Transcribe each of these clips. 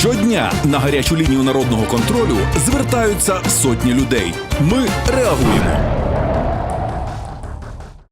Щодня на гарячу лінію народного контролю звертаються сотні людей. Ми реагуємо.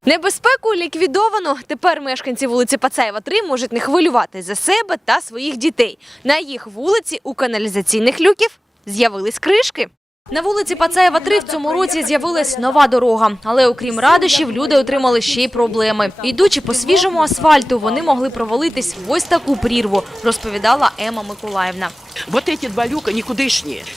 Небезпеку ліквідовано. Тепер мешканці вулиці Пацаєва 3 можуть не хвилювати за себе та своїх дітей. На їх вулиці у каналізаційних люків з'явились кришки. На вулиці Пацаєва 3 в цьому році з'явилась нова дорога. Але окрім радощів, люди отримали ще й проблеми. Йдучи по свіжому асфальту, вони могли провалитись в ось таку прірву, розповідала Ема Миколаївна. Вот эти два люка никудышние.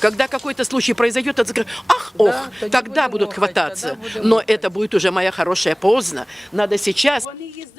Когда какой-то случай произойдет, это закры- ах, ох, тогда будут хвататься. Но это будет уже, моя хорошая, поздно. Надо сейчас.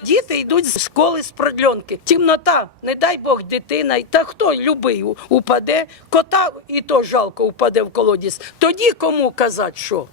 Діти йдуть з школи з продльонки. Темнота, не дай Бог, дитина, та хто любий упаде, кота і то жалко упаде в колодязь. Тоді кому казати що?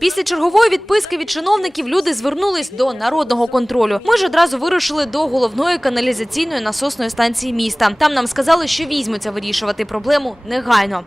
Після чергової відписки від чиновників люди звернулись до народного контролю. Ми ж одразу вирушили до головної каналізаційної насосної станції міста. Там нам сказали, що візьмуться вирішувати проблему негайно.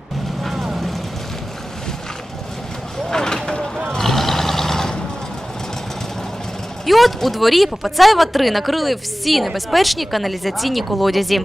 І от у дворі Попацаєва 3 накрили всі небезпечні каналізаційні колодязі.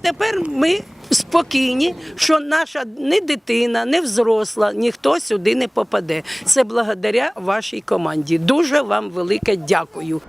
Тепер ми спокійні, що наша не дитина, не взросла, ніхто сюди не попаде. Це благодаря вашій команді. Дуже вам велике дякую.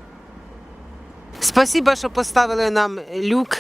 Спасибо, що поставили нам люк,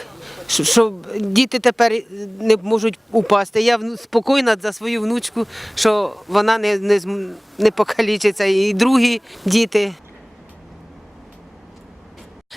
що- діти тепер не можуть упасти. Я спокійна за свою внучку, що вона не, не, не покалічиться, і другі діти.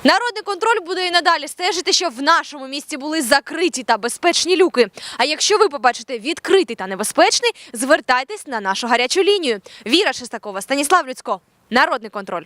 Народний контроль буде і надалі стежити, щоб в нашому місті були закриті та безпечні люки. А якщо ви побачите відкритий та небезпечний, звертайтесь на нашу гарячу лінію. Віра Шестакова, Станіслав Люцько. Народний контроль.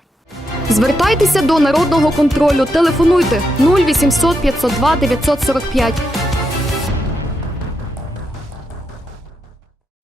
Звертайтеся до народного контролю. Телефонуйте 0800 502 945.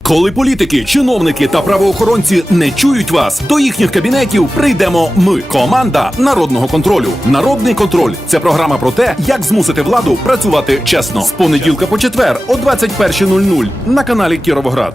Коли політики, чиновники та правоохоронці не чують вас, до їхніх кабінетів прийдемо ми, команда народного контролю. Народний контроль це програма про те, як змусити владу працювати чесно. З понеділка по четвер о 21.00 на каналі Кіровоград.